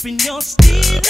keeping your steel.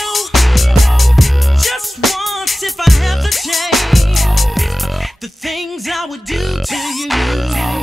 Just once if I have the chance The things I would do to you.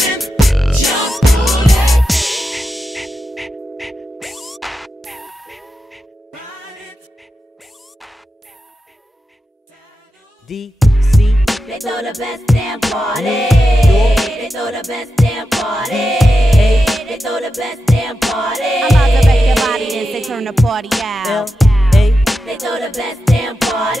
DC. They throw the best damn party. They throw the best damn party. They throw the best damn party. I'm about to wreck your body and say turn the party out. A. They throw the best damn party.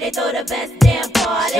They throw the best damn party.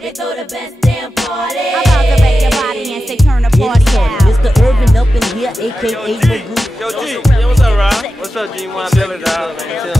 They throw the best damn party. I'm about to wreck your body and say turn the Get party started. out. Mr. Urban up in here, aka Boogie. Yo, G, yo, what's up, Rob? What's up, G? One chilling, dog, man.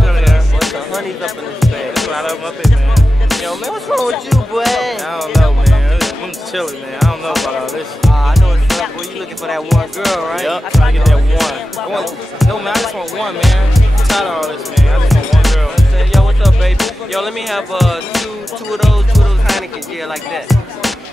What's the honey's up in this bag? That's up, up in, man. Yo, man, what's wrong with you, boy? I don't know, man. I'm just chilling, man. I don't know about all this. Uh, I know it's up, boy. You looking for that one girl, right? Yup, trying to get that one. I want, no, man, I just want one, man. I'm tired of all this, man. I just want one girl. Say, yo, what's up, baby? Yo, let me have uh two two of those two of those Heinekens, yeah, like that.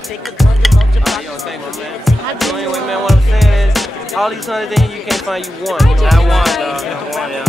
Oh, yo, thank you, man. So anyway, man, what I'm saying is, all these hundreds things you can't find you one. You know? Not one, dog. Not one, yeah.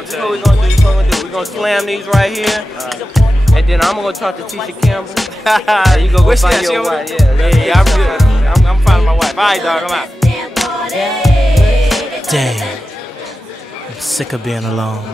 This is what we're gonna do. This is what we're gonna do. We're gonna slam these right here, and then I'm gonna talk to Tisha Campbell. and you go go Where's she find at? She your wife. Yeah, Yeah, yeah, I'm good. I'm, I'm finding my wife. All right, dog, I'm out. Damn, I'm sick of being alone.